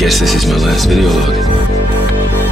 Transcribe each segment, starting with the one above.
guess this is my last video log.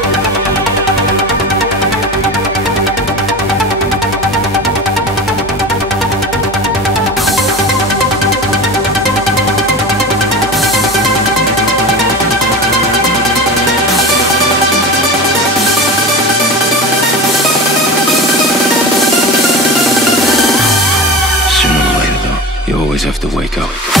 Sooner